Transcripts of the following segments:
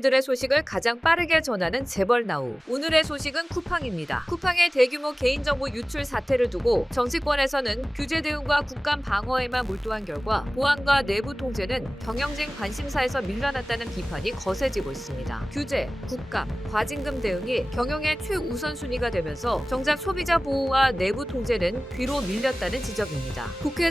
재벌들의 소식을 가장 빠르게 전하는 재벌나우. 오늘의 소식은 쿠팡입니다. 쿠팡의 대규모 개인정보 유출 사태를 두고 정치권에서는 규제 대응과 국감 방어에만 몰두한 결과 보안과 내부 통제는 경영진 관심사에서 밀려났다는 비판이 거세지고 있습니다. 규제, 국감, 과징금 대응이 경영의 최우선순위가 되면서 정작 소비자 보호와 내부 통제는 뒤로 밀렸다는 지적입니다. 국회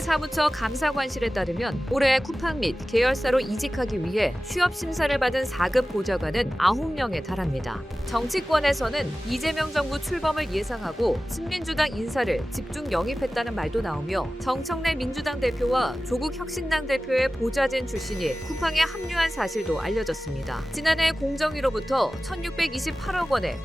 사무처 감사관실에 따르면 올해 쿠팡 및 계열사로 이직하기 위해 취업 심사를 받은 4급 보 좌관은 9명에 달합니다. 정치권에서는 이재명 정부 출범을 예상하고 신민주당 인사를 집중 영입했다는 말도 나오며 정청래 민주당 대표와 조국 혁신당 대표의 보좌진 출신이 쿠팡에 합류한 사실도 알려졌습니다. 지난해 공정위로부터 1628억 원의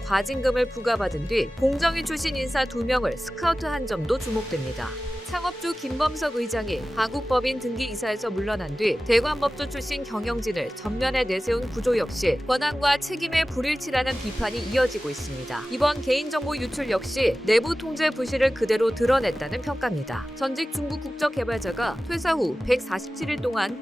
과징금을 부과받은 뒤 공정위 출신 인사 2명을 스카우트한 점도 주목됩니다. 창업주 김범석 의장이 하국법인 등기 이사에서 물러난 뒤 대관법조 출신 경영진을 전면에 내세운 구조 역시 권한과 책임의 불일치라는 비판이 이어지고 있습니다. 이번 개인정보 유출 역시 내부 통제 부실을 그대로 드러냈다는 평가입니다. 전직 중국 국적 개발자가 퇴사 후 147일 동안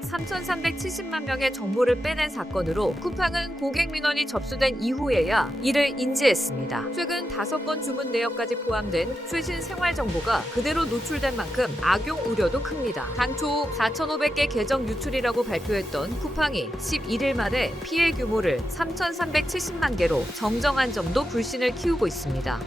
3,370만 명의 정보를 빼낸 사건으로 쿠팡은 고객 민원이 접수된 이후에야 이를 인지했습니다. 최근 5건 주문 내역까지 포함된 최신 생활 정보가 그대로 노출된 만큼 악용 우려도 큽니다. 당초 4,500개 계정 유출이라고 발표했던 쿠팡이 11일 만에 피해 규모를 3,370만 개로 정정한 점도 불신을 키우고 있습니다.